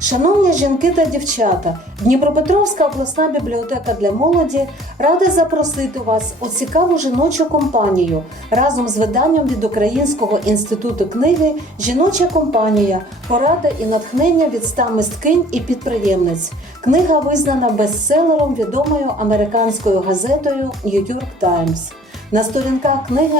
Шановні жінки та дівчата, Дніпропетровська обласна бібліотека для молоді рада запросити вас у цікаву жіночу компанію разом з виданням від Українського інституту книги Жіноча компанія порада і натхнення від ста мисткинь і підприємниць. Книга визнана бестселером відомою американською газетою New York Times. На сторінках книги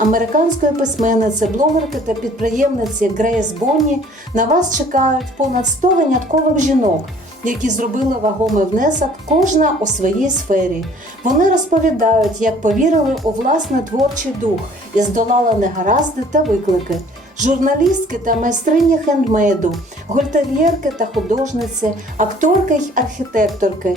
американської письменниці, блогерки та підприємниці Грейс Бонні на вас чекають понад 100 виняткових жінок, які зробили вагомий внесок кожна у своїй сфері. Вони розповідають, як повірили у власний творчий дух і здолали негаразди та виклики. Журналістки та майстрині хендмейду, гольтер'єрки та художниці, акторки й архітекторки.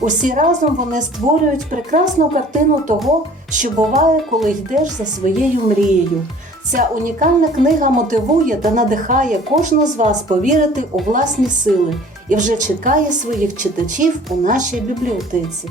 Усі разом вони створюють прекрасну картину того, що буває, коли йдеш за своєю мрією. Ця унікальна книга мотивує та надихає кожну з вас повірити у власні сили і вже чекає своїх читачів у нашій бібліотеці.